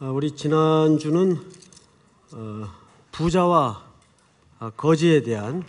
어, 우리 지난주는 어, 부자와 아, 거지에 대한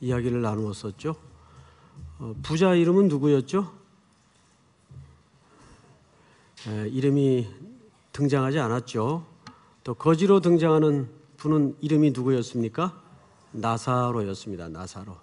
이야기를 나누었었죠. 어, 부자 이름은 누구였죠? 에, 이름이 등장하지 않았죠. 또 거지로 등장하는 분은 이름이 누구였습니까? 나사로였습니다. 나사로.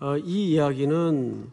어, 이 이야기는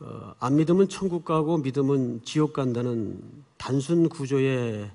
어, 안 믿으면 천국 가고 믿으면 지옥 간다는 단순 구조의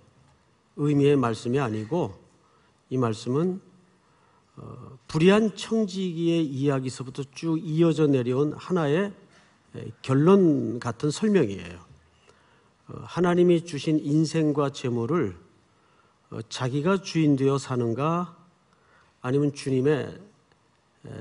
의미의 말씀이 아니고 이 말씀은 어, 불의한 청지기의 이야기서부터 쭉 이어져 내려온 하나의 결론 같은 설명이에요. 어, 하나님이 주신 인생과 재물을 어, 자기가 주인 되어 사는가 아니면 주님의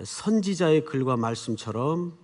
선지자의 글과 말씀처럼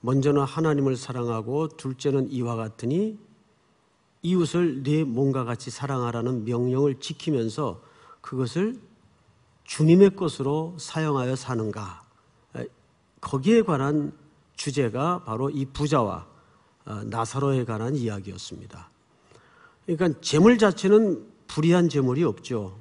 먼저는 하나님을 사랑하고 둘째는 이와 같으니 이웃을 네 몸과 같이 사랑하라는 명령을 지키면서 그것을 주님의 것으로 사용하여 사는가 거기에 관한 주제가 바로 이 부자와 어, 나사로에 관한 이야기였습니다. 그러니까 재물 자체는 불의한 재물이 없죠.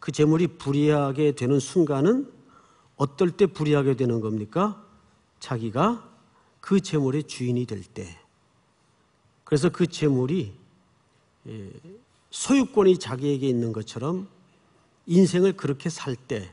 그 재물이 불의하게 되는 순간은 어떨 때 불의하게 되는 겁니까? 자기가 그 재물의 주인이 될 때. 그래서 그 재물이 예, 소유권이 자기에게 있는 것처럼 인생을 그렇게 살 때,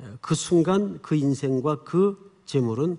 예, 그 순간 그 인생과 그 재물은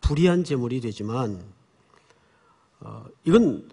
불의한 재물이 되지만, 어, 이건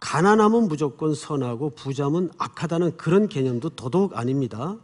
가난하면 무조건 선하고 부자면 악하다는 그런 개념도 더더욱 아닙니다.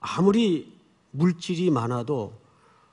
아무리 물질이 많아도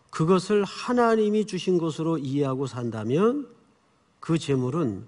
그것을 하나님이 주신 것으로 이해하고 산다면 그 재물은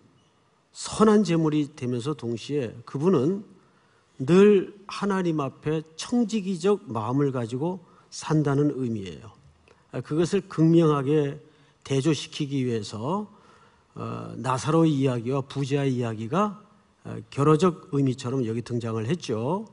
선한 재물이 되면서 동시에 그분은 늘 하나님 앞에 청지기적 마음을 가지고 산다는 의미예요. 그것을 극명하게 대조시키기 위해서 어, 나사로의 이야기와 부자의 이야기가 어, 결어적 의미처럼 여기 등장을 했죠.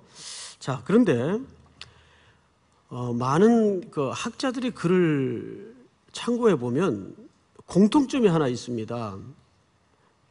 자, 그런데 어, 많은 그 학자들이 글을 참고해 보면 공통점이 하나 있습니다.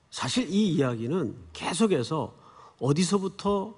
사실 이 이야기는 계속해서 어디서부터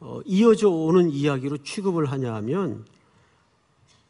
어, 이어져 오는 이야기로 취급을 하냐 하면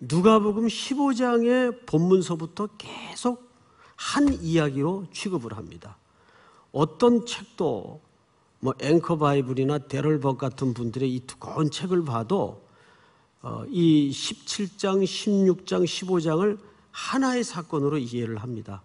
누가복음 15장의 본문서부터 계속 한 이야기로 취급을 합니다. 어떤 책도 뭐 앵커 바이블이나 데럴벅 같은 분들의 이 두꺼운 책을 봐도 어, 이 17장, 16장, 15장을 하나의 사건으로 이해를 합니다.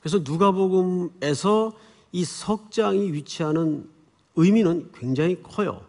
그래서 누가복음에서 이 석장이 위치하는 의미는 굉장히 커요.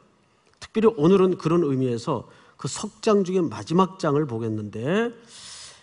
특별히 오늘은 그런 의미에서 그 석장 중에 마지막 장을 보겠는데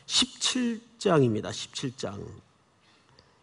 17장입니다. 17장.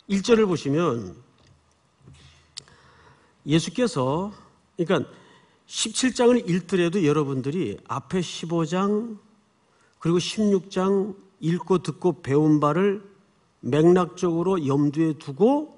1절을 보시면 예수께서 그러니까 17장을 읽더라도 여러분들이 앞에 15장 그리고 16장 읽고 듣고 배운 바를 맥락적으로 염두에 두고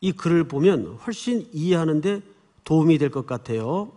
이 글을 보면 훨씬 이해하는데 도움이 될 것 같아요.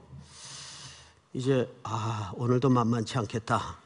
이제 아 오늘도 만만치 않겠다.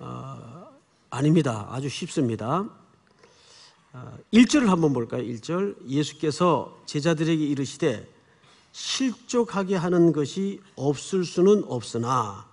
어, 아닙니다. 아주 쉽습니다. 어, 1절을 한번 볼까요? 1절 예수께서 제자들에게 이르시되 실족하게 하는 것이 없을 수는 없으나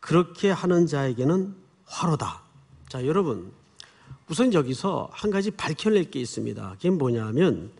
그렇게 하는 자에게는 화로다. 자, 여러분. 우선 여기서 한 가지 밝혀낼 게 있습니다. 그게 뭐냐면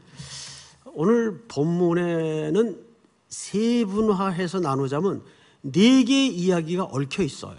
오늘 본문에는 세분화해서 나누자면 네 개의 이야기가 얽혀 있어요.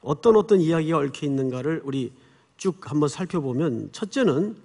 어떤 어떤 이야기가 얽혀 있는가를 우리 쭉 한번 살펴보면 첫째는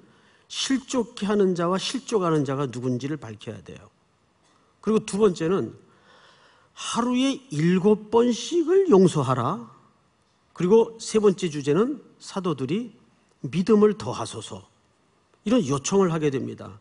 실족해 하는 자와 실족하는 자가 누군지를 밝혀야 돼요. 그리고 두 번째는 하루에 일곱 번씩을 용서하라. 그리고 세 번째 주제는 사도들이 믿음을 더하소서. 이런 요청을 하게 됩니다.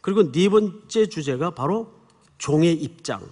그리고 네 번째 주제가 바로 종의 입장을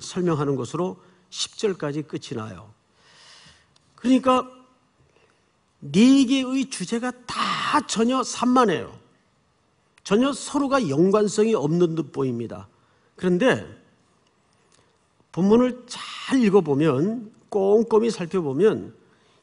설명하는 것으로 10절까지 끝이 나요. 그러니까 네 개의 주제가 다 전혀 산만해요. 전혀 서로가 연관성이 없는 듯 보입니다. 그런데 본문을 잘 읽어보면 꼼꼼히 살펴보면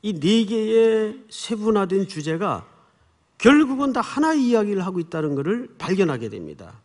이 네 개의 세분화된 주제가 결국은 다 하나의 이야기를 하고 있다는 것을 발견하게 됩니다.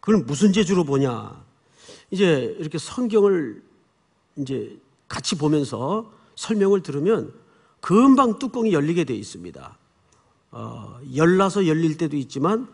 그걸 무슨 재주로 보냐? 이제 이렇게 성경을 이제 같이 보면서 설명을 들으면 금방 뚜껑이 열리게 되어 있습니다. 어, 열나서 열릴 때도 있지만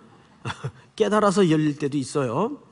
깨달아서 열릴 때도 있어요.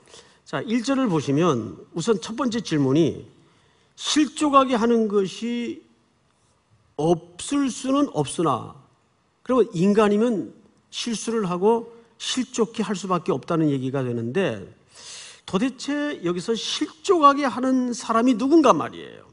자, 1절을 보시면 우선 첫 번째 질문이 실족하게 하는 것이 없을 수는 없으나 그리고 인간이면 실수를 하고 실족해 할 수밖에 없다는 얘기가 되는데 도대체 여기서 실족하게 하는 사람이 누군가 말이에요.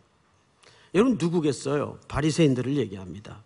여러분 누구겠어요? 바리새인들을 얘기합니다.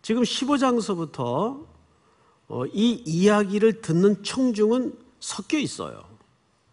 지금 15장서부터 어, 이 이야기를 듣는 청중은 섞여 있어요.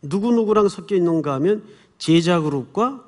누구누구랑 섞여 있는가 하면 제자 그룹과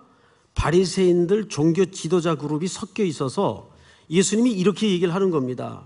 바리새인들 종교 지도자 그룹이 섞여 있어서 예수님이 이렇게 얘기를 하는 겁니다.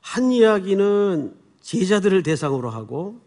한 이야기는 제자들을 대상으로 하고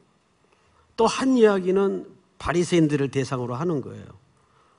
또 한 이야기는 바리새인들을 대상으로 하는 거예요.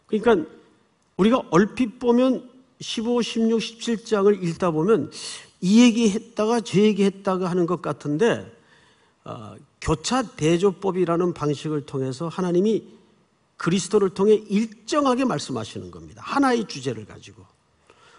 그러니까 우리가 얼핏 보면 15, 16, 17장을 읽다 보면 이 얘기 했다가 저 얘기 했다가 하는 것 같은데 어, 교차 대조법이라는 방식을 통해서 하나님이 그리스도를 통해 일정하게 말씀하시는 겁니다. 하나의 주제를 가지고.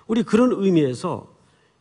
우리 그런 의미에서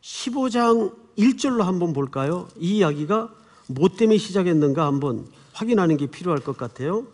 15장 1절로 한번 볼까요? 이 이야기가 뭐 때문에 시작했는가 한번 확인하는 게 필요할 것 같아요.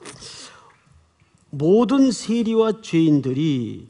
모든 세리와 죄인들이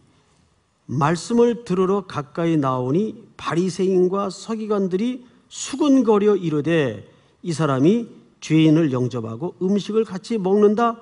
말씀을 들으러 가까이 나오니 바리새인과 서기관들이 수근거려 이르되 이 사람이 죄인을 영접하고 음식을 같이 먹는다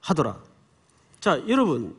하더라. 자, 여러분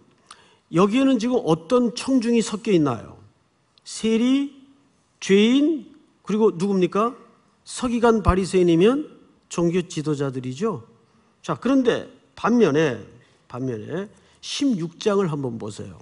여기에는 지금 어떤 청중이 섞여 있나요? 세리, 죄인, 그리고 누굽니까? 서기관 바리새인이면 종교 지도자들이죠. 자, 그런데 반면에 반면에 16장을 한번 보세요.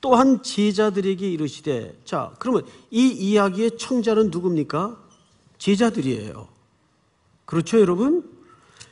또한 제자들에게 이르시되 자, 그러면 이 이야기의 청자는 누굽니까? 제자들이에요. 그렇죠, 여러분?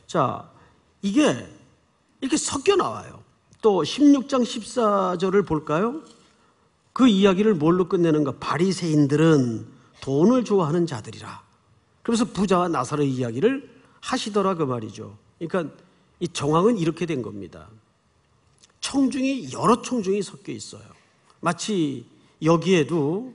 자, 이게 이렇게 섞여 나와요. 또 16장 14절을 볼까요? 그 이야기를 뭘로 끝내는가? 바리새인들은 돈을 좋아하는 자들이라. 그래서 부자와 나사로의 이야기를 하시더라 그 말이죠. 그러니까 이 정황은 이렇게 된 겁니다. 청중이 여러 청중이 섞여 있어요. 마치 여기에도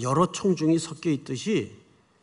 여러 청중이 섞여 있듯이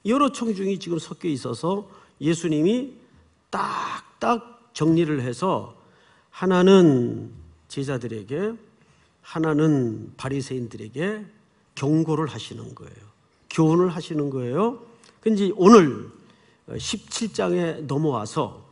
여러 청중이 지금 섞여 있어서 예수님이 딱딱 정리를 해서 하나는 제자들에게 하나는 바리새인들에게 경고를 하시는 거예요. 교훈을 하시는 거예요. 근데 오늘 17장에 넘어와서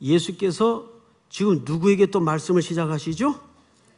예수께서 지금 누구에게 또 말씀을 시작하시죠?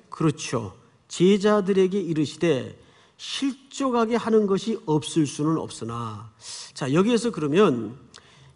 그렇죠. 제자들에게 이르시되 실족하게 하는 것이 없을 수는 없으나 자 여기에서 그러면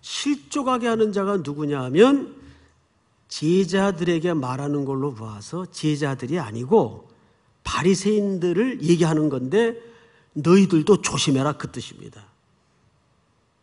실족하게 하는 자가 누구냐 하면 제자들에게 말하는 걸로 봐서 제자들이 아니고 바리새인들을 얘기하는 건데 너희들도 조심해라 그 뜻입니다.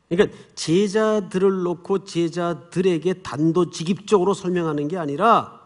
그러니까 제자들을 놓고 제자들에게 단도직입적으로 설명하는 게 아니라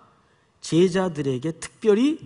제자들에게 특별히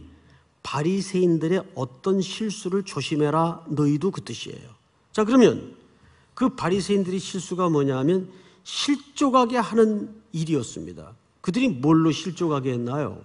바리새인들의 어떤 실수를 조심해라 너희도 그 뜻이에요. 자 그러면 그 바리새인들의 실수가 뭐냐면 실족하게 하는 일이었습니다. 그들이 뭘로 실족하게 했나요?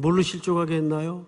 뭘로 실족하게 했나요?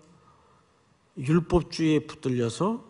율법주의에 붙들려서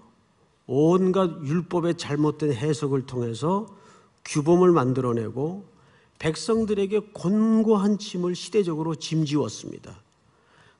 온갖 율법의 잘못된 해석을 통해서 규범을 만들어내고 백성들에게 곤고한 짐을 시대적으로 짐지웠습니다.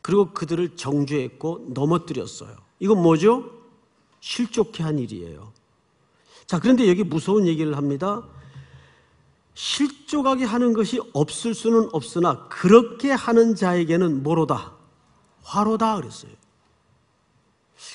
그리고 그들을 정죄했고 넘어뜨렸어요. 이건 뭐죠? 실족해 한 일이에요. 자, 그런데 여기 무서운 얘기를 합니다. 실족하게 하는 것이 없을 수는 없으나 그렇게 하는 자에게는 뭐로다? 화로다 그랬어요.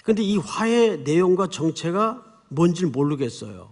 근데 이 화의 내용과 정체가 뭔지 모르겠어요.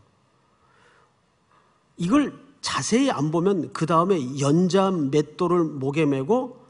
이걸 자세히 안 보면 그 다음에 연자 맷돌을 목에 메고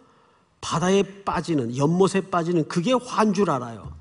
바다에 빠지는 연못에 빠지는 그게 화인 줄 알아요.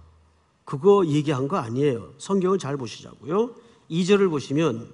그거 얘기한 거 아니에요. 성경을 잘 보시자고요. 2절을 보시면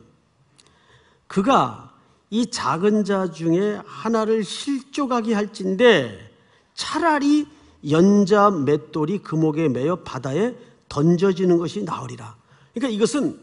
그가 이 작은 자 중에 하나를 실족하게 할진데 차라리 연자 맷돌이 금옥에 매여 바다에 던져지는 것이 나으리라. 그러니까 이것은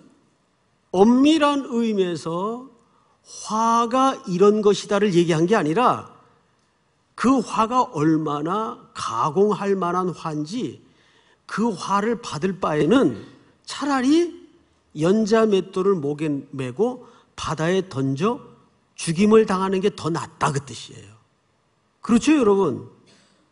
엄밀한 의미에서 화가 이런 것이다를 얘기한 게 아니라 그 화가 얼마나 가공할 만한 화인지 그 화를 받을 바에는 차라리 연자 맷돌을 목에 메고 바다에 던져 죽임을 당하는 게 더 낫다 그 뜻이에요. 그렇죠, 여러분?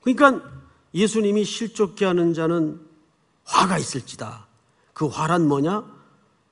그러니까 예수님이 실족케 하는 자는 화가 있을지다. 그 화란 뭐냐?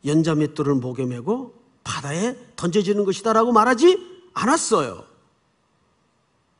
연자 맷돌을 목에 메고 바다에 던져지는 것이다라고 말하지 않았어요.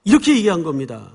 이렇게 얘기한 겁니다.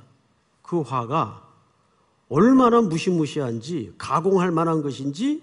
그 화가 얼마나 무시무시한지 가공할 만한 것인지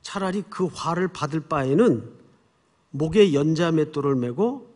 차라리 그 화를 받을 바에는 목에 연자 맷돌을 메고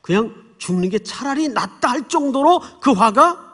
그냥 죽는 게 차라리 낫다 할 정도로 그 화가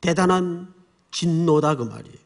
대단한 진노다 그 말이에요.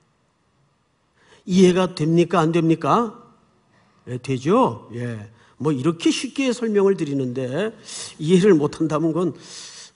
이해가 됩니까? 안 됩니까? 예, 되죠? 예. 뭐 이렇게 쉽게 설명을 드리는데 이해를 못 한다면 그건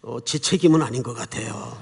어, 제 책임은 아닌 것 같아요.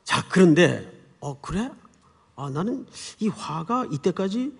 자, 그런데, 어, 그래? 아, 나는 이 화가 이때까지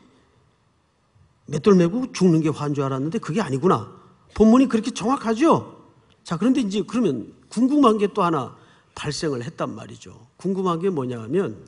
맷돌 메고 죽는 게 화인 줄 알았는데 그게 아니구나. 본문이 그렇게 정확하죠? 자, 그런데 이제 그러면 궁금한 게 또 하나 발생을 했단 말이죠. 궁금한 게 뭐냐 하면,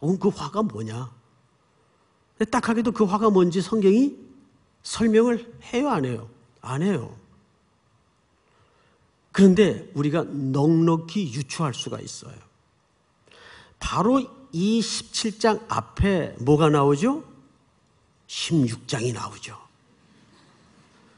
어, 그 화가 뭐냐? 딱하게도 그 화가 뭔지 성경이 설명을 해요, 안 해요? 안 해요. 그런데 우리가 넉넉히 유추할 수가 있어요. 바로 이 17장 앞에 뭐가 나오죠? 16장이 나오죠.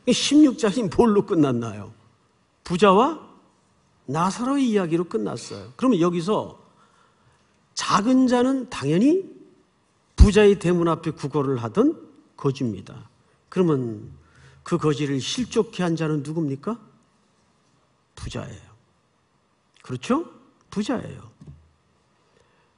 16장이 뭘로 끝났나요? 부자와 나사로의 이야기로 끝났어요. 그러면 여기서 작은 자는 당연히 부자의 대문 앞에 구걸을 하던 거지입니다. 그러면 그 거지를 실족케 한 자는 누굽니까? 부자예요. 그렇죠? 부자예요.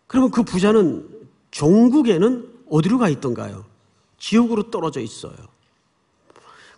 그러면 그 부자는 종국에는 어디로 가 있던가요? 지옥으로 떨어져 있어요.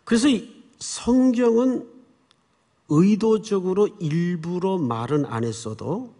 그래서 성경은 의도적으로 일부러 말은 안 했어도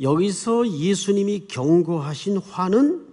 여기서 예수님이 경고하신 화는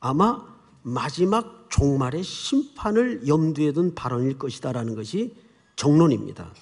아마 마지막 종말의 심판을 염두에 둔 발언일 것이다라는 것이 정론입니다.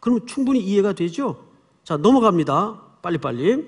그럼 충분히 이해가 되죠? 자, 넘어갑니다. 빨리빨리.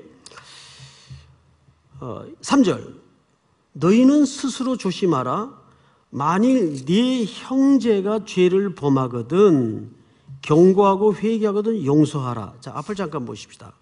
어, 3절. 너희는 스스로 조심하라. 만일 네 형제가 죄를 범하거든 경고하고 회개하거든 용서하라. 자, 앞을 잠깐 보십시다.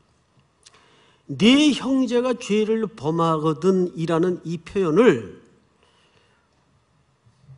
네 형제가 죄를 범하거든이라는 이 표현을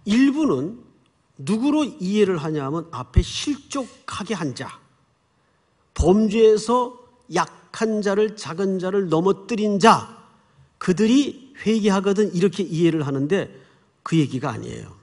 일부는 누구로 이해를 하냐면 앞에 실족하게 한 자, 범죄에서 약한 자를 작은 자를 넘어뜨린 자, 그들이 회개하거든 이렇게 이해를 하는데 그 얘기가 아니에요.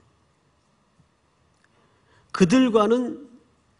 그들과는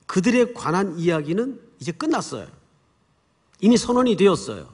그들에 관한 이야기는 이제 끝났어요. 이미 선언이 되었어요.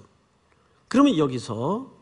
그러면 여기서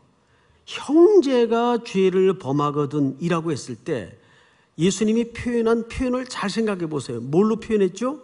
형제가 죄를 범하거든 이라고 했을 때 예수님이 표현한 표현을 잘 생각해 보세요. 뭘로 표현했죠?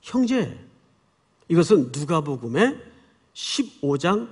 형제. 이것은 누가복음의 15장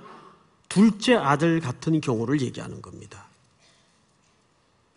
둘째 아들 같은 경우를 얘기하는 겁니다.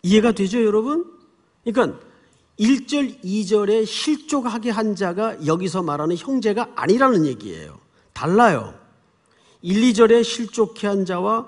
이해가 되죠, 여러분? 그러니까 1절, 2절에 실족하게 한 자가 여기서 말하는 형제가 아니라는 얘기예요. 달라요. 1, 2절에 실족해 한 자와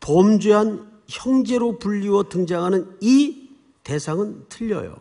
범죄한 형제로 불리워 등장하는 이 대상은 틀려요.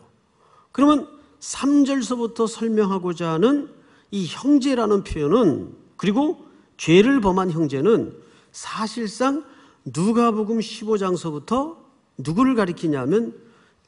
그러면 3절서부터 설명하고자 하는 이 형제라는 표현은 그리고 죄를 범한 형제는 사실상 누가복음 15장서부터 누구를 가리키냐면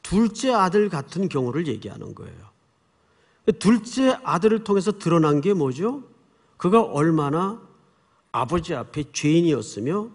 둘째 아들 같은 경우를 얘기하는 거예요. 둘째 아들을 통해서 드러난 게 뭐죠? 그가 얼마나 아버지 앞에 죄인이었으며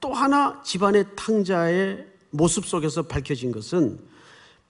또 하나 집안의 탕자의 모습 속에서 밝혀진 것은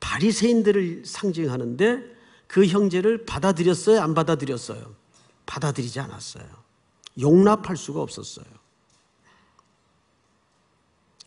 바리새인들을 상징하는데 그 형제를 받아들였어요? 안 받아들였어요? 받아들이지 않았어요. 용납할 수가 없었어요.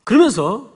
그러면서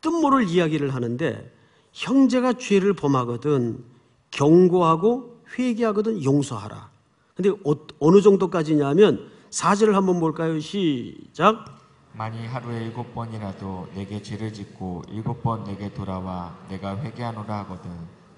뜻모를 이야기를 하는데 형제가 죄를 범하거든 경고하고 회개하거든 용서하라. 근데 어, 어느 정도까지냐면 사절을 한번 볼까요? 시작. 만일 하루에 일곱 번이라도 내게 죄를 짓고 일곱 번 내게 돌아와 내가 회개하노라 하거든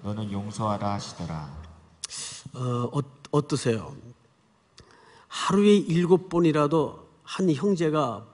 너는 용서하라 하시더라. 어, 어, 어떠세요? 하루에 일곱 번이라도 한 형제가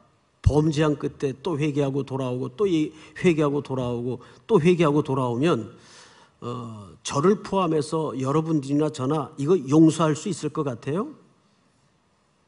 범죄한 끝에 또 회개하고 돌아오고 또 회개하고 돌아오고 또 회개하고 돌아오면 어, 저를 포함해서 여러분들이나 저나 이거 용서할 수 있을 것 같아요?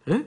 예?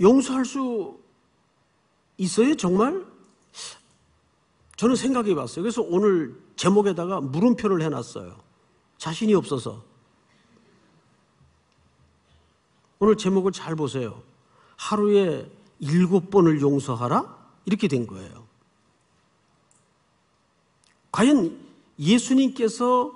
용서할 수 있어요, 정말? 저는 생각해 봤어요. 그래서 오늘 제목에다가 물음표를 해놨어요. 자신이 없어서. 오늘 제목을 잘 보세요. 하루에 일곱 번을 용서하라? 이렇게 된 거예요. 과연 예수님께서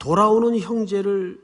돌아오는 형제를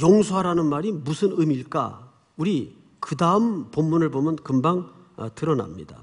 용서하라는 말이 무슨 의미일까? 우리 그 다음 본문을 보면 금방 어, 드러납니다.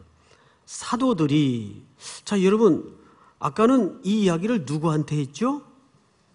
사도들이, 자, 여러분, 아까는 이 이야기를 누구한테 했죠?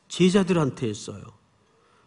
제자들한테 했어요.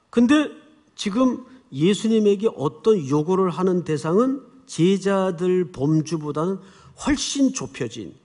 근데 지금 예수님에게 어떤 요구를 하는 대상은 제자들 범주보다는 훨씬 좁혀진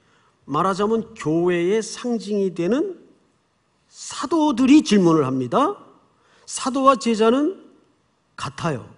말하자면 교회의 상징이 되는 사도들이 질문을 합니다. 사도와 제자는 같아요.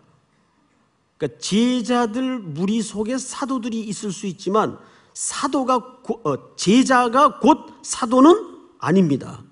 그러니까 제자들 무리 속에 사도들이 있을 수 있지만 사도가 어, 제자가 곧 사도는 아닙니다.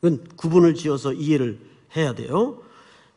그건 구분을 지어서 이해를 해야 돼요.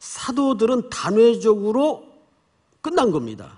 사도들은 단회적으로 끝난 겁니다.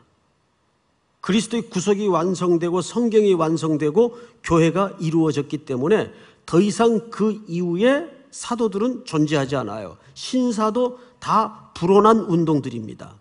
그리스도의 구속이 완성되고 성경이 완성되고 교회가 이루어졌기 때문에 더 이상 그 이후에 사도들은 존재하지 않아요. 신사도 다 불어난 운동들입니다.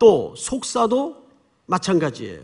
또 속사도 마찬가지예요.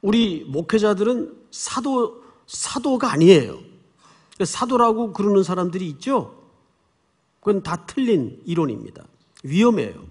우리 목회자들은 사도 사도가 아니에요. 사도라고 그러는 사람들이 있죠. 그건 다 틀린 이론입니다. 위험해요.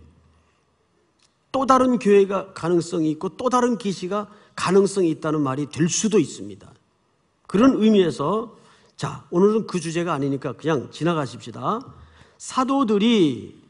또 다른 교회가 가능성이 있고 또 다른 계시가 가능성이 있다는 말이 될 수도 있습니다. 그런 의미에서 자, 오늘은 그 주제가 아니니까 그냥 지나가십시다. 사도들이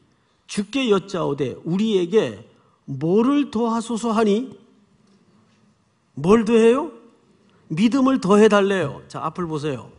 주께 여짜오되 우리에게 뭐를 더하소서 하니 뭘 더해요? 믿음을 더해 달래요. 자, 앞을 보세요.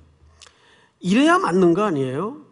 이래야 맞는 거 아니에요?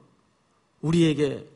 우리에게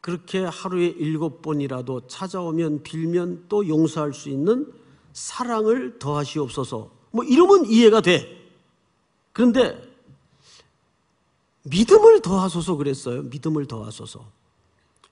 그렇게 하루에 일곱 번이라도 찾아오면 빌면 또 용서할 수 있는 사랑을 더하시옵소서. 뭐 이러면 이해가 돼. 그런데 믿음을 더하소서 그랬어요. 믿음을 더하소서.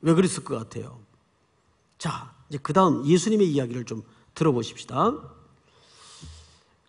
왜 그랬을 것 같아요? 자, 이제 그 다음 예수님의 이야기를 좀 들어보십시다.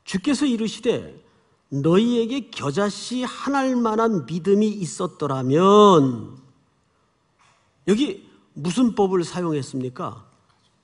주께서 이르시되 너희에게 겨자씨 하나일 만한 믿음이 있었더라면 여기 무슨 법을 사용했습니까?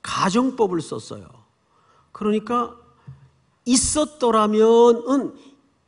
가정법을 썼어요. 그러니까 있었더라면은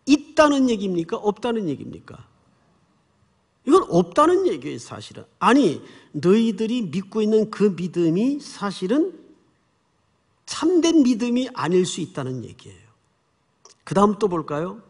있다는 얘기입니까? 없다는 얘기입니까? 이건 없다는 얘기예요, 사실은. 아니, 너희들이 믿고 있는 그 믿음이 사실은 참된 믿음이 아닐 수 있다는 얘기예요. 그 다음 또 볼까요?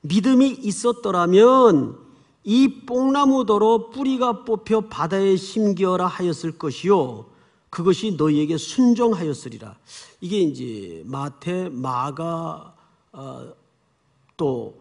믿음이 있었더라면 이 뽕나무더러 뿌리가 뽑혀 바다에 심겨라 하였을 것이요. 그것이 너희에게 순종하였으리라. 이게 이제 마태, 마가, 어, 또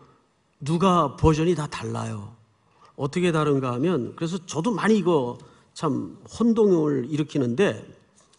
누가 버전이 다 달라요. 어떻게 다른가 하면 그래서 저도 많이 이거 참 혼동을 일으키는데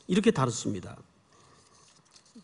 이렇게 다릅니다.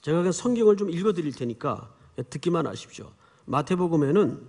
제가 성경을 좀 읽어 드릴 테니까 듣기만 하십시오. 마태복음에는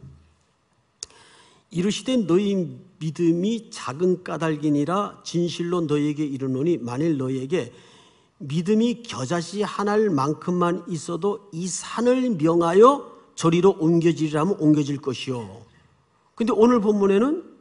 이르시되 너희 믿음이 작은 까닭이니라 진실로 너희에게 이르노니 만일 너희에게 믿음이 겨자씨 하나일 만큼만 있어도 이 산을 명하여 저리로 옮겨지리라면 옮겨질 것이요. 근데 오늘 본문에는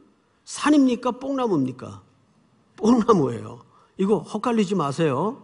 산입니까? 뽕나무입니까? 뽕나무예요. 이거 헛갈리지 마세요.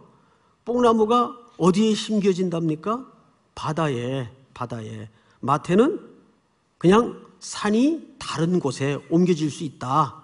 뽕나무가 어디에 심겨진답니까? 바다에, 바다에. 마태는 그냥 산이 다른 곳에 옮겨질 수 있다.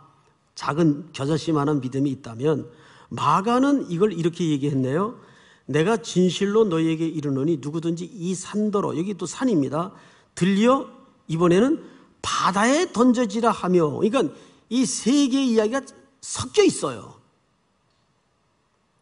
작은 겨자씨만한 믿음이 있다면 마가는 이걸 이렇게 얘기했네요. 내가 진실로 너희에게 이르노니 누구든지 이 산더러 여기 또 산입니다. 들려 이번에는 바다에 던져지라 하며 그러니까 이 세 개의 이야기가 섞여 있어요.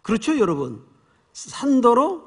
그렇죠, 여러분? 산더러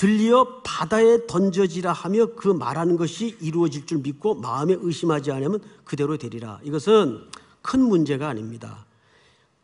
들리어 바다에 던져지라 하며 그 말하는 것이 이루어질 줄 믿고 마음에 의심하지 않으면 그대로 되리라. 이것은 큰 문제가 아닙니다.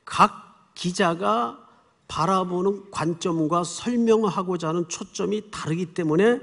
각 기자가 바라보는 관점과 설명하고자 하는 초점이 다르기 때문에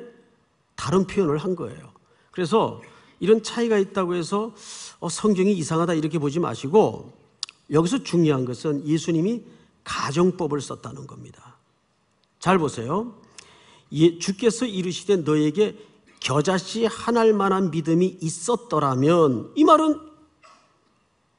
다른 표현을 한 거예요. 그래서 이런 차이가 있다고 해서 어, 성경이 이상하다 이렇게 보지 마시고 여기서 중요한 것은 예수님이 가정법을 썼다는 겁니다. 잘 보세요. 예, 주께서 이르시되 너에게 겨자씨 하나할 만한 믿음이 있었더라면 이 말은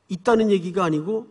있다는 얘기가 아니고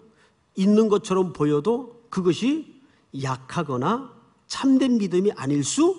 있는 것처럼 보여도 그것이 약하거나 참된 믿음이 아닐 수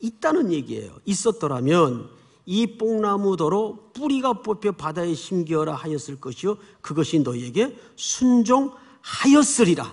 있다는 얘기예요. 있었더라면 이 뽕나무더러 뿌리가 뽑혀 바다에 심겨라 하였을 것이요 그것이 너에게 순종하였으리라.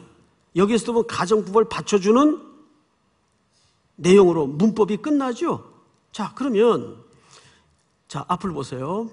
여기에서 보면 가정법을 받쳐주는 내용으로 문법이 끝나죠. 자 그러면 자 앞을 보세요.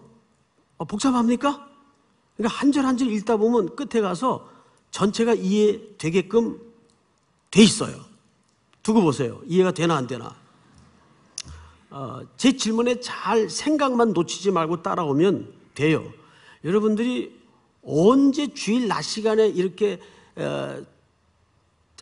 어, 복잡합니까? 그러니까 한 절 한 절 읽다 보면 끝에 가서 전체가 이해되게끔 돼 있어요. 두고 보세요. 이해가 되나 안 되나? 어, 제 질문에 잘 생각만 놓치지 말고 따라오면 돼요. 여러분들이 언제 주일 낮 시간에 이렇게 어,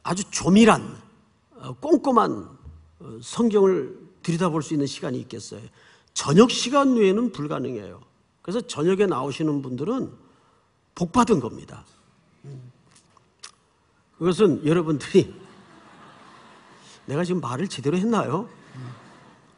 아주 조밀한 어, 꼼꼼한 어, 성경을 들여다볼 수 있는 시간이 있겠어요. 저녁 시간 외에는 불가능해요. 그래서 저녁에 나오시는 분들은 복 받은 겁니다. 음. 그것은 여러분들이 내가 지금 말을 제대로 했나요?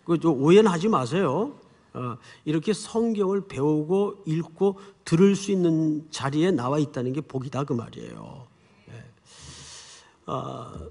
그 오해는 하지 마세요. 어, 이렇게 성경을 배우고 읽고 들을 수 있는 자리에 나와 있다는 게 복이다 그 말이에요. 예. 어,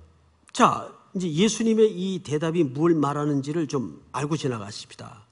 자, 이제 예수님의 이 대답이 뭘 말하는지를 좀 알고 지나가십시다.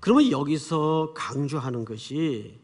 그러면 여기서 강조하는 것이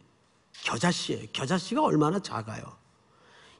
겨자씨예요. 겨자씨가 얼마나 작아요.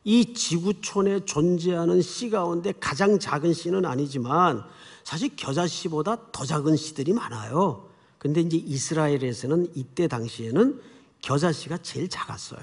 이 지구촌에 존재하는 씨 가운데 가장 작은 씨는 아니지만 사실 겨자씨보다 더 작은 씨들이 많아요. 근데 이제 이스라엘에서는 이때 당시에는 겨자씨가 제일 작았어요.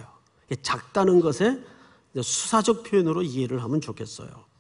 작다는 것에 수사적 표현으로 이해를 하면 좋겠어요.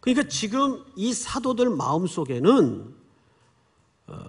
그러니까 지금 이 사도들 마음 속에는 어,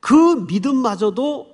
그 믿음마저도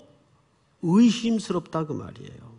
의심스럽다 그 말이에요.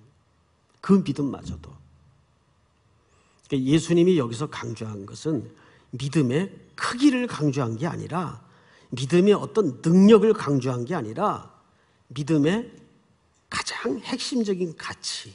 그 믿음마저도. 그러니까 예수님이 여기서 강조한 것은 믿음의 크기를 강조한 게 아니라 믿음의 어떤 능력을 강조한 게 아니라 믿음의 가장 핵심적인 가치,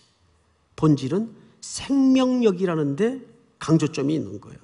본질은 생명력이라는데 강조점이 있는 거예요.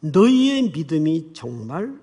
너희의 믿음이 정말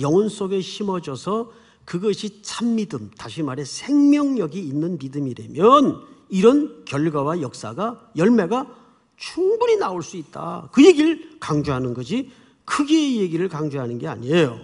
영혼 속에 심어져서 그것이 참 믿음, 다시 말해 생명력이 있는 믿음이라면 이런 결과와 역사가 열매가 충분히 나올 수 있다. 그 얘기를 강조하는 거지 크기의 얘기를 강조하는 게 아니에요.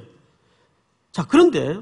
자, 그런데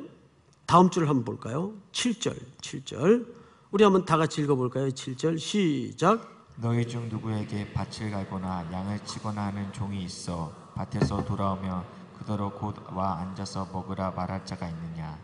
다음 줄을 한번 볼까요? 7절, 7절. 우리 한번 다 같이 읽어볼까요? 7절, 시작. 너희 중 누구에게 밭을 갈거나 양을 치거나 하는 종이 있어 밭에서 돌아오면 그대로 곧와 앉아서 먹으라 말할 자가 있느냐?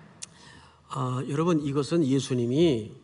아, 여러분 이것은 예수님이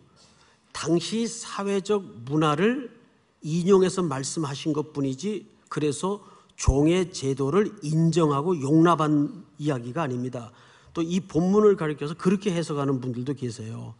당시 사회적 문화를 인용해서 말씀하신 것뿐이지 그래서 종의 제도를 인정하고 용납한 이야기가 아닙니다. 또 이 본문을 가리켜서 그렇게 해석하는 분들도 계세요.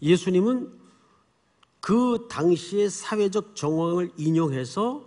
예수님은 그 당시의 사회적 정황을 인용해서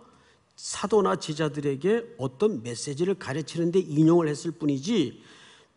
사도나 제자들에게 어떤 메시지를 가르치는데 인용을 했을 뿐이지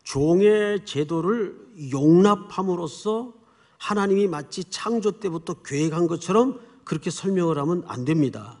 종의 제도를 용납함으로써 하나님이 마치 창조 때부터 계획한 것처럼 그렇게 설명을 하면 안 됩니다.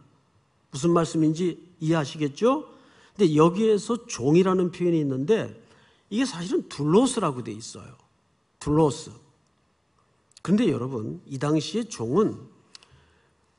무슨 말씀인지 이해하시겠죠? 근데 여기에서 종이라는 표현이 있는데 이게 사실은 둘로스라고 돼 있어요. 둘로스. 그런데 여러분, 이 당시에 종은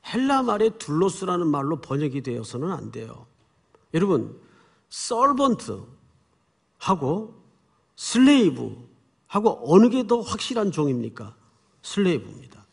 헬라 말의 둘로스라는 말로 번역이 되어서는 안 돼요. 여러분, 서번트 하고 슬레이브 하고 어느 게 더 확실한 종입니까? 슬레이브입니다.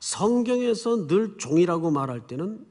성경에서 늘 종이라고 말할 때는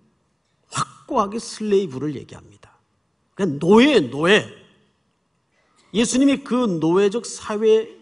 확고하게 슬레이브를 얘기합니다. 그러니까 노예, 노예. 예수님이 그 노예적 사회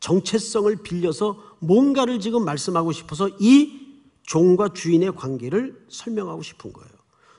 정체성을 빌려서 뭔가를 지금 말씀하고 싶어서 이 종과 주인의 관계를 설명하고 싶은 거예요.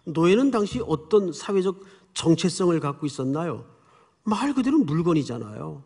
노예는 당시 어떤 사회적 정체성을 갖고 있었나요? 말 그대로 물건이잖아요.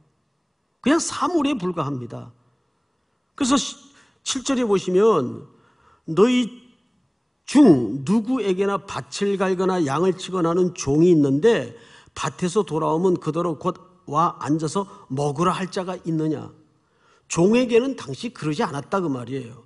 그냥 사물에 불과합니다. 그래서 7절에 보시면 너희 중 누구에게나 밭을 갈거나 양을 치거나 하는 종이 있는데 밭에서 돌아오면 그대로 곧 와 앉아서 먹으라 할 자가 있느냐? 종에게는 당시 그러지 않았다 그 말이에요.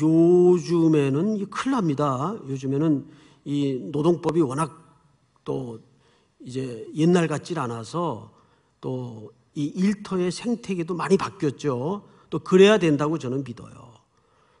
요즘에는 큰일 납니다. 요즘에는 이 노동법이 워낙 또 이제 옛날 같질 않아서 또 이 일터의 생태계도 많이 바뀌었죠. 또 그래야 된다고 저는 믿어요.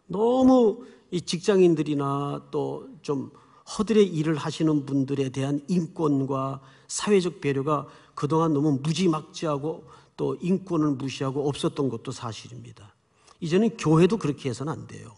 너무 이 직장인들이나 또 좀 허들의 일을 하시는 분들에 대한 인권과 사회적 배려가 그동안 너무 무지막지하고 또 인권을 무시하고 없었던 것도 사실입니다. 이제는 교회도 그렇게 해서는 안 돼요.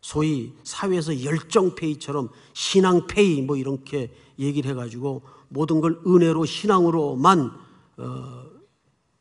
소위 사회에서 열정페이처럼 신앙페이 뭐 이렇게 얘기를 해가지고 모든 걸 은혜로 신앙으로만 어,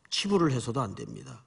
치부를 해서도 안 됩니다.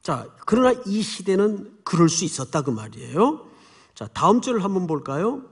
자, 그러나 이 시대는 그럴 수 있었다 그 말이에요. 자, 다음 절을 한번 볼까요?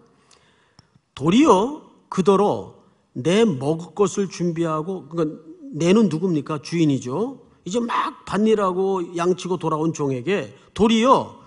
도리어 그더러 내 먹을 것을 준비하고 그러니까 내는 누굽니까? 주인이죠. 이제 막 밭일하고 양치고 돌아온 종에게 도리어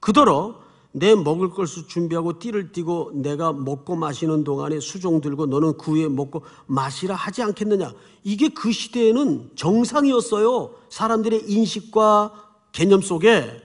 그더러 내 먹을 것을 준비하고 띠를 띠고 내가 먹고 마시는 동안에 수종 들고 너는 그 위에 먹고 마시라 하지 않겠느냐. 이게 그 시대에는 정상이었어요. 사람들의 인식과 개념 속에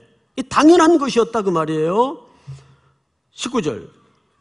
당연한 것이었다 그 말이에요. 19절.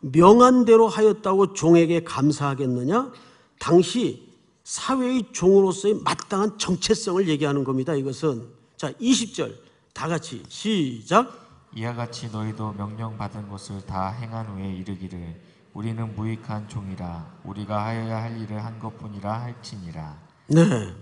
명한 대로 하였다고 종에게 감사하겠느냐? 당시 사회의 종으로서의 마땅한 정체성을 얘기하는 겁니다. 이것은. 자, 20절. 다 같이 시작. 이와 같이 너희도 명령받은 것을 다 행한 후에 이르기를 우리는 무익한 종이라 우리가 하여야 할 일을 한 것뿐이라 할지니라. 네.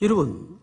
여러분,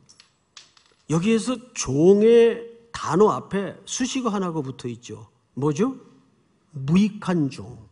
여기에서 종의 단어 앞에 수식어 하나가 붙어 있죠. 뭐죠? 무익한 종.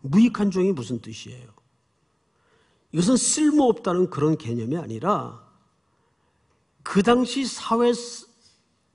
무익한 종이 무슨 뜻이에요? 이것은 쓸모없다는 그런 개념이 아니라 그 당시 사회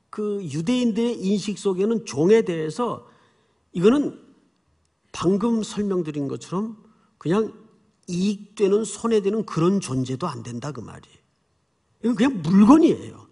그 유대인들의 인식 속에는 종에 대해서 이거는 방금 설명드린 것처럼 그냥 이익되는 손해되는 그런 존재도 안 된다 그 말이에요. 이건 그냥 물건이에요.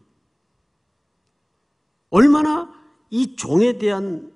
얼마나 이 종에 대한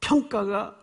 평가가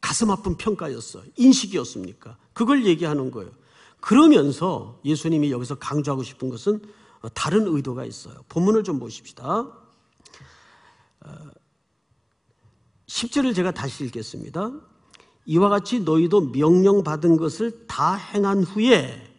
가슴 아픈 평가였어요. 인식이었습니까? 그걸 얘기하는 거예요. 그러면서 예수님이 여기서 강조하고 싶은 것은 다른 의도가 있어요. 본문을 좀 보십시다. 10절을 제가 다시 읽겠습니다. 이와 같이 너희도 명령받은 것을 다 행한 후에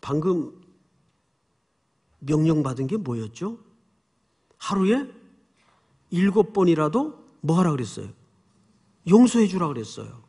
방금 명령받은 게 뭐였죠? 하루에 일곱 번이라도 뭐 하라 그랬어요? 용서해 주라 그랬어요.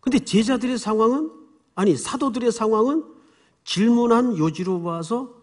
근데 제자들의 상황은 아니 사도들의 상황은 질문한 요지로 봐서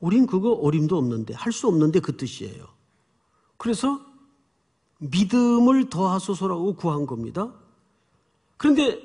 우린 그거 어림도 없는데 할 수 없는데 그 뜻이에요. 그래서 믿음을 더하소서라고 구한 겁니다. 그런데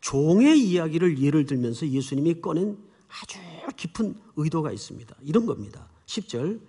종의 이야기를 예를 들면서 예수님이 꺼낸 아주 깊은 의도가 있습니다. 이런 겁니다. 10절.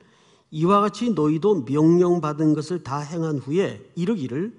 이와 같이 너희도 명령받은 것을 다 행한 후에 이르기를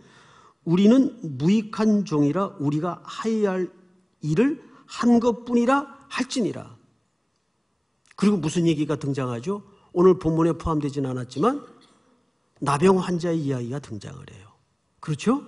우리는 무익한 종이라 우리가 하여야 할 일을 한 것뿐이라 할지니라. 그리고 무슨 얘기가 등장하죠? 오늘 본문에 포함되지는 않았지만 나병 환자의 이야기가 등장을 해요. 그렇죠?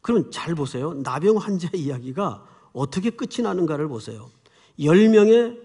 그럼 잘 보세요. 나병 환자의 이야기가 어떻게 끝이 나는가를 보세요. 10명의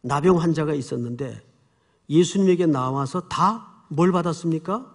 나병 환자가 있었는데 예수님에게 나와서 다 뭘 받았습니까?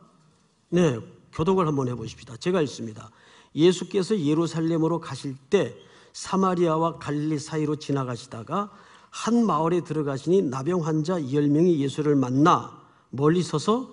네, 교독을 한번 해보십시다. 제가 읽습니다. 예수께서 예루살렘으로 가실 때 사마리아와 갈릴리 사이로 지나가시다가 한 마을에 들어가시니 나병 환자 10명이 예수를 만나 멀리 서서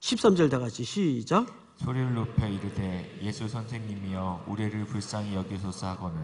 13절 다 같이 시작. 소리를 높여 이르되 예수 선생님이여 우리를 불쌍히 여기소서 하거늘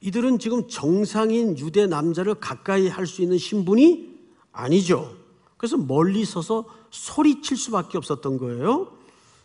이들은 지금 정상인 유대 남자를 가까이 할 수 있는 신분이 아니죠. 그래서 멀리 서서 소리칠 수밖에 없었던 거예요.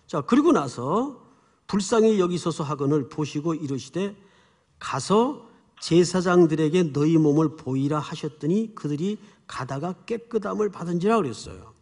자, 그리고 나서 불쌍히 여기서서 하거늘 보시고 이르시되 가서 제사장들에게 너희 몸을 보이라 하셨더니 그들이 가다가 깨끗함을 받은지라 그랬어요.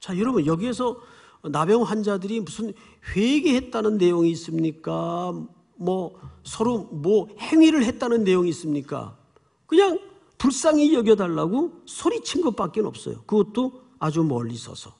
자, 여러분 여기에서 나병 환자들이 무슨 회개했다는 내용이 있습니까? 뭐 서로 뭐 행위를 했다는 내용이 있습니까? 그냥 불쌍히 여겨달라고 소리친 것밖에 없어요. 그것도 아주 멀리 서서.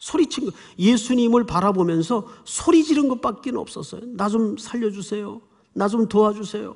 소리친 것, 예수님을 바라보면서 소리 지른 것밖에 없었어요. 나 좀 살려주세요. 나 좀 도와주세요.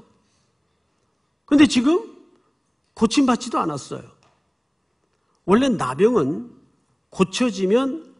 근데 지금 고침받지도 않았어요. 원래 나병은 고쳐지면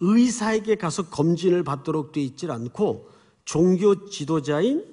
의사에게 가서 검진을 받도록 되어 있질 않고 종교 지도자인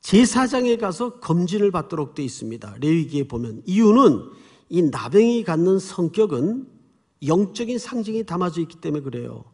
제사장에 가서 검진을 받도록 되어 있습니다. 레위기에 보면 이유는 이 나병이 갖는 성격은 영적인 상징이 담아져 있기 때문에 그래요.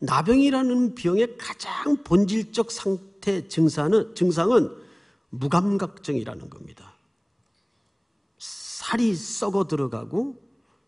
나병이라는 병의 가장 본질적 상태 증상은, 증상은 무감각증이라는 겁니다. 살이 썩어 들어가고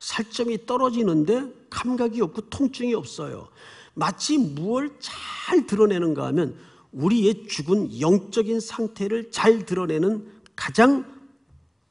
살점이 떨어지는데 감각이 없고 통증이 없어요. 마치 무엇을 잘 드러내는가 하면 우리의 죽은 영적인 상태를 잘 드러내는 가장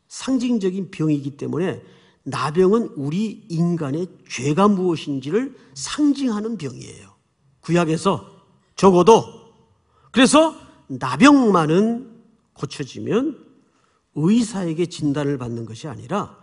상징적인 병이기 때문에 나병은 우리 인간의 죄가 무엇인지를 상징하는 병이에요. 구약에서 적어도 그래서 나병만은 고쳐지면 의사에게 진단을 받는 것이 아니라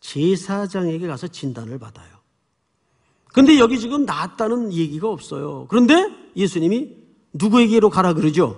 제사장에게 가서 진단을 받아요. 근데 여기 지금 나았다는 얘기가 없어요. 그런데 예수님이 누구에게로 가라 그러죠?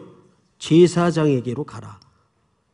제사장에게로 가라.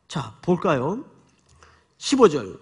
자, 볼까요? 15절,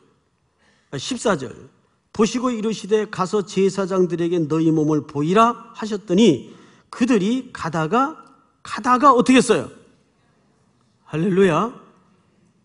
14절. 보시고 이르시되 가서 제사장들에게 너희 몸을 보이라 하셨더니 그들이 가다가 가다가 어떻게 했어요? 할렐루야.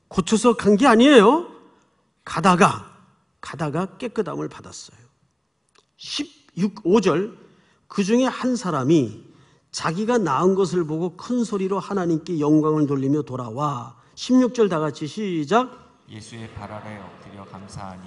고쳐서 간 게 아니에요. 가다가 가다가 깨끗함을 받았어요. 16, 5절 그 중에 한 사람이 자기가 낳은 것을 보고 큰 소리로 하나님께 영광을 돌리며 돌아와 16절 다 같이 시작 예수의 발 아래 엎드려 감사하니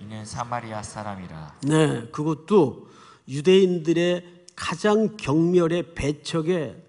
이는 사마리아 사람이라 네, 그것도 유대인들의 가장 경멸의 배척에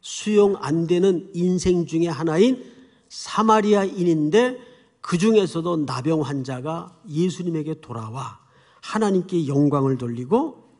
수용 안 되는 인생 중에 하나인 사마리아인인데 그 중에서도 나병 환자가 예수님에게 돌아와 하나님께 영광을 돌리고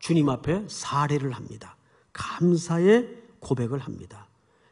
주님 앞에 사례를 합니다. 감사의 고백을 합니다.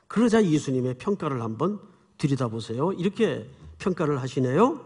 그러자 예수님의 평가를 한번 들여다보세요. 이렇게 평가를 하시네요.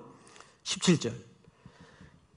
17절.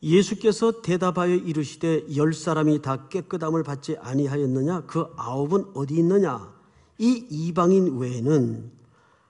예수께서 대답하여 이르시되 열 사람이 다 깨끗함을 받지 아니하였느냐? 그 아홉은 어디 있느냐? 이 이방인 외에는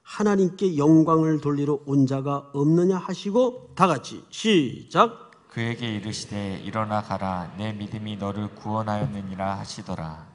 하나님께 영광을 돌리러 온 자가 없느냐 하시고 다 같이 시작. 그에게 이르시되 일어나 가라 내 믿음이 너를 구원하였느니라 하시더라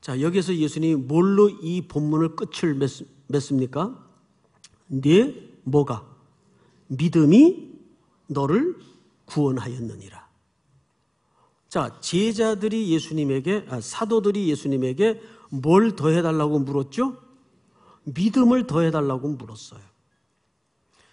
자, 여기서 예수님이 뭘로 이 본문을 끝을 맺, 맺습니까? 네 뭐가 믿음이 너를 구원하였느니라. 자, 제자들이 예수님에게 아, 사도들이 예수님에게 뭘 더해 달라고 물었죠? 믿음을 더해 달라고 물었어요.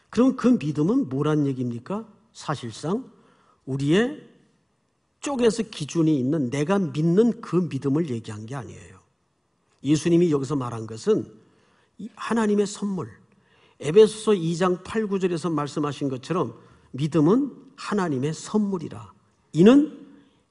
그럼 그 믿음은 뭐란 얘기입니까? 사실상 우리의 쪽에서 기준이 있는 내가 믿는 그 믿음을 얘기한 게 아니에요. 예수님이 여기서 말한 것은 하나님의 선물. 에베소서 2장 8, 9절에서 말씀하신 것처럼 믿음은 하나님의 선물이라. 이는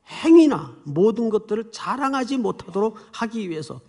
행위나 모든 것들을 자랑하지 못하도록 하기 위해서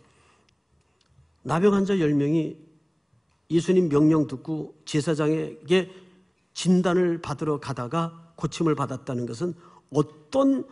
나병 환자 10명이 예수님 명령 듣고 제사장에게 진단을 받으러 가다가 고침을 받았다는 것은 어떤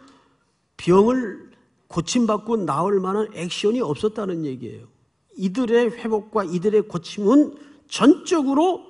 병을 고침받고 나올 만한 액션이 없었다는 얘기예요. 이들의 회복과 이들의 고침은 전적으로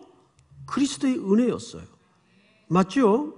그리스도의 은혜였어요. 맞죠?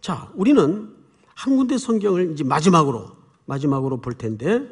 자, 우리는 한 군데 성경을 이제 마지막으로 마지막으로 볼 텐데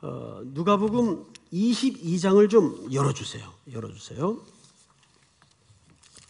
어, 누가복음 22장을 좀 열어주세요. 열어주세요.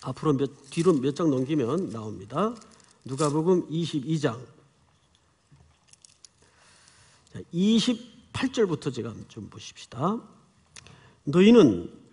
앞으로 몇 뒤로 몇 장 넘기면 나옵니다. 누가복음 22장 28절부터 제가 좀 보십시다. 너희는 어,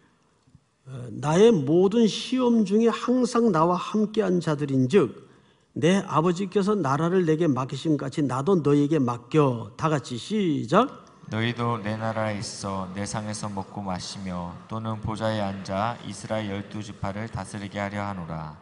나의 모든 시험 중에 항상 나와 함께한 자들인즉 내 아버지께서 나라를 내게 맡기신 같이 나도 너희에게 맡겨 다 같이 시작 너희도 내 나라에 있어 내 상에서 먹고 마시며 또는 보좌에 앉아 이스라엘 열두 지파를 다스리게 하려 하노라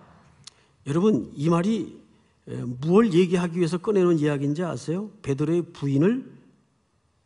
여러분 이 말이 무엇 얘기하기 위해서 꺼내놓은 이야기인지 아세요? 베드로의 부인을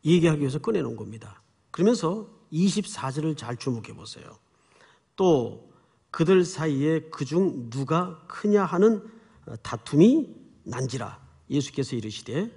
얘기하기 위해서 꺼내놓은 겁니다. 그러면서 24절을 잘 주목해 보세요. 또 그들 사이에 그중 누가 크냐 하는 다툼이 난지라 예수께서 이르시되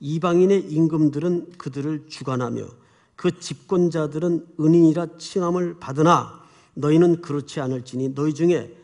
이방인의 임금들은 그들을 주관하며 그 집권자들은 은인이라 칭함을 받으나 너희는 그렇지 않을지니 너희 중에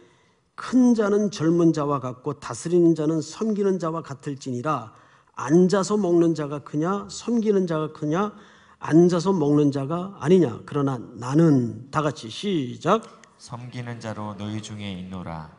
큰 자는 젊은 자와 같고 다스리는 자는 섬기는 자와 같을지니라 앉아서 먹는 자가 크냐 섬기는 자가 크냐 앉아서 먹는 자가 아니냐. 그러나 나는 다 같이 시작. 섬기는 자로 너희 중에 있노라.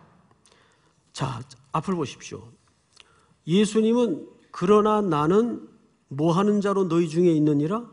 자 앞을 보십시오. 예수님은 그러나 나는 뭐 하는 자로 너희 중에 있느니라?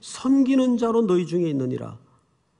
섬기는 자로 너희 중에 있느니라.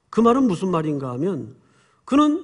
그 말은 무슨 말인가 하면 그는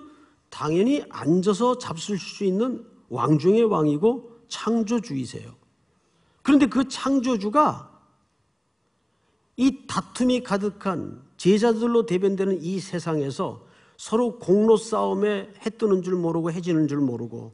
당연히 앉아서 잡술 수 있는 왕 중의 왕이고 창조주이세요. 그런데 그 창조주가 이 다툼이 가득한 제자들로 대변되는 이 세상에서 서로 공로 싸움에 해 뜨는 줄 모르고 해지는 줄 모르고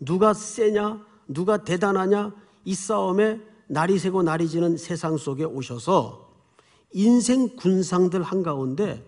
누가 세냐 누가 대단하냐 이 싸움에 날이 새고 날이 지는 세상 속에 오셔서 인생 군상들 한가운데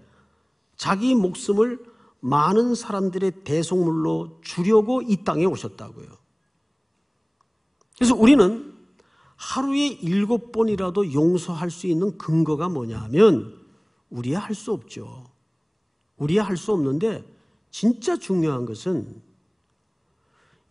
자기 목숨을 많은 사람들의 대속물로 주려고 이 땅에 오셨다고요. 그래서 우리는 하루에 일곱 번이라도 용서할 수 있는 근거가 뭐냐 하면 우리야 할 수 없죠. 우리야 할 수 없는데 진짜 중요한 것은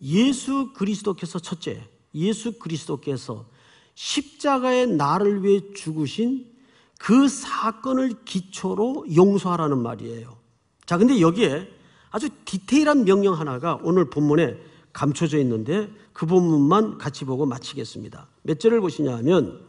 예수 그리스도께서 첫째, 예수 그리스도께서 십자가의 나를 위해 죽으신 그 사건을 기초로 용서하라는 말이에요. 자, 근데 여기에 아주 디테일한 명령 하나가 오늘 본문에 감춰져 있는데 그 본문만 같이 보고 마치겠습니다. 몇 절을 보시냐 하면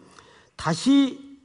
다시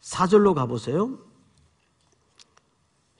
4절로 가보세요.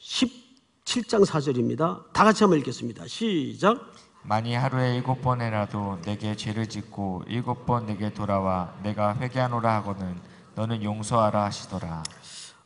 17장 4절입니다. 다 같이 한번 읽겠습니다. 시작. 만이 하루에 일곱 번이라도 내게 죄를 짓고 일곱 번 내게 돌아와 내가 회개하노라 하거든 너는 용서하라 하시더라.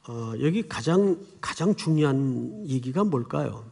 어, 여기 가장 가장 중요한 얘기가 뭘까요?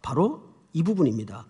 바로 이 부분입니다.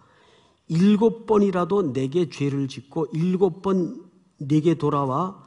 일곱 번이라도 내게 죄를 짓고 일곱 번 내게 돌아와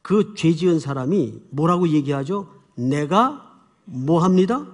그 죄 지은 사람이 뭐라고 얘기하죠? 내가 뭐 합니다?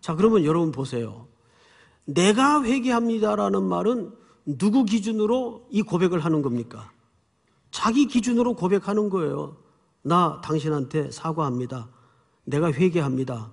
자, 그러면 여러분 보세요. 내가 회개합니다라는 말은 누구 기준으로 이 고백을 하는 겁니까? 자기 기준으로 고백하는 거예요. 나 당신한테 사과합니다. 내가 회개합니다.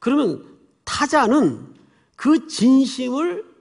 그러면 타자는 그 진심을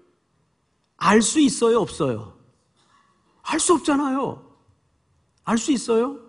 알 수 있어요, 없어요? 알 수 없잖아요. 알 수 있어요?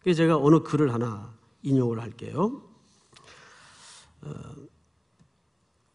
그래서 제가 어느 글을 하나 인용을 할게요. 어,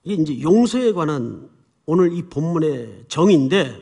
이게 이제 용서에 관한 오늘 이 본문의 정의인데,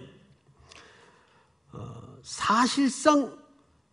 어, 사실상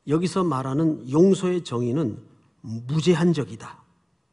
여기서 말하는 용서의 정의는 무제한적이다.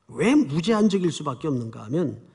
왜 무제한적일 수밖에 없는가 하면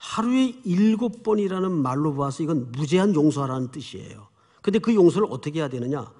하루에 일곱 번이라는 말로 봐서 이건 무제한 용서하라는 뜻이에요. 근데 그 용서를 어떻게 해야 되느냐?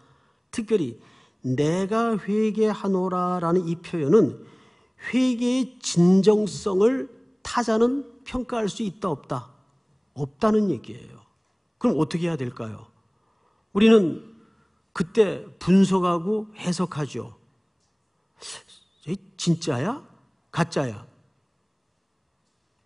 특별히 내가 회개하노라라는 이 표현은 회개의 진정성을 타자는 평가할 수 있다 없다? 없다는 얘기예요. 그럼 어떻게 해야 될까요? 우리는 그때 분석하고 해석하죠. 진짜야? 가짜야?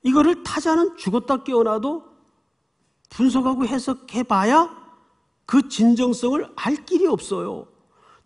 이거를 타자는 죽었다 깨어나도 분석하고 해석해 봐야 그 진정성을 알 길이 없어요.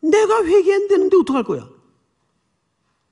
내가 회개 안 되는데 어떡할 거야?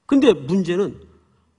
근데 문제는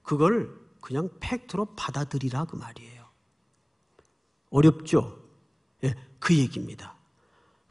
그걸 그냥 팩트로 받아들이라 그 말이에요. 어렵죠? 예, 그 얘기입니다.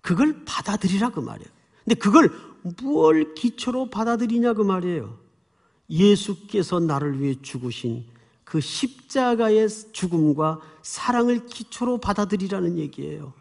그걸 받아들이라 그 말이에요. 근데 그걸 무엇 기초로 받아들이냐 그 말이에요. 예수께서 나를 위해 죽으신 그 십자가의 죽음과 사랑을 기초로 받아들이라는 얘기예요.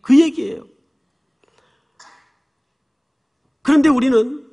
그 얘기예요. 그런데 우리는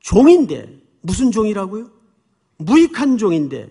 종인데, 무슨 종이라고요? 무익한 종인데,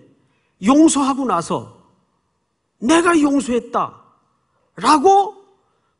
용서하고 나서 내가 용서했다. 라고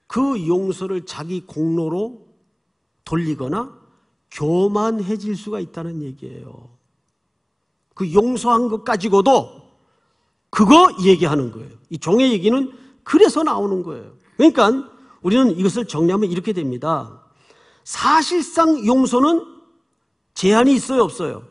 그 용서를 자기 공로로 돌리거나 교만해질 수가 있다는 얘기예요. 그 용서한 것 가지고도 그거 얘기하는 거예요. 이 종의 얘기는 그래서 나오는 거예요. 그러니까 우리는 이것을 정리하면 이렇게 됩니다. 사실상 용서는 제한이 있어요, 없어요?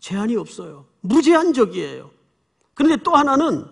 제한이 없어요. 무제한적이에요. 그런데 또 하나는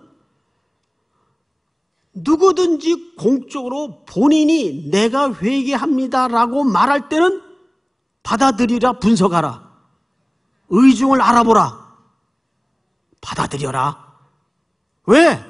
누구든지 공적으로 본인이 내가 회개합니다라고 말할 때는 받아들이라 분석하라. 의중을 알아보라. 받아들여라. 왜?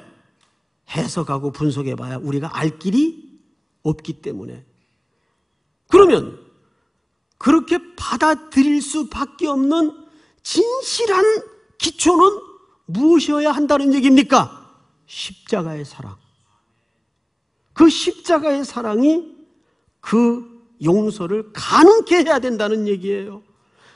해석하고 분석해봐야 우리가 알 길이 없기 때문에. 그러면 그렇게 받아들일 수밖에 없는 진실한 기초는 무엇이어야 한다는 얘기입니까? 십자가의 사랑. 그 십자가의 사랑이 그 용서를 가능케 해야 된다는 얘기예요.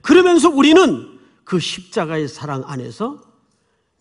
그러면서 우리는 그 십자가의 사랑 안에서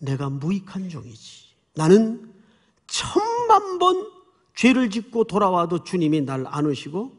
내가 무익한 종이지. 나는 천만 번 죄를 짓고 돌아와도 주님이 날 안으시고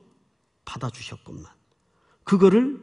받아주셨건만. 그거를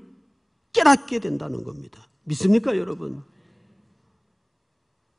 깨닫게 된다는 겁니다. 믿습니까, 여러분?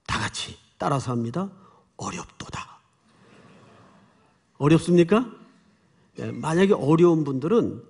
다 같이 따라서 합니다. 어렵도다. 어렵습니까? 예, 만약에 어려운 분들은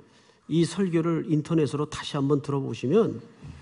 이 설교를 인터넷으로 다시 한번 들어보시면 아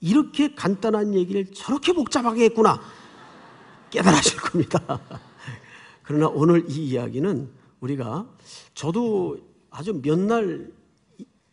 이렇게 간단한 얘기를 저렇게 복잡하게 했구나 깨달으실 겁니다. 그러나 오늘 이 이야기는 우리가 저도 아주 몇 날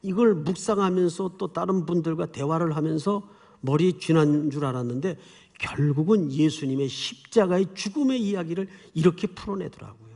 이걸 묵상하면서 또 다른 분들과 대화를 하면서 머리에 쥐난 줄 알았는데 결국은 예수님의 십자가의 죽음의 이야기를 이렇게 풀어내더라고요.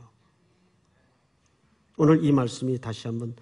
오늘 이 말씀이 다시 한번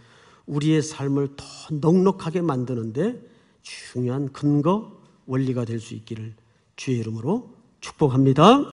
우리의 삶을 더 넉넉하게 만드는데 중요한 근거, 원리가 될 수 있기를 주의 이름으로 축복합니다.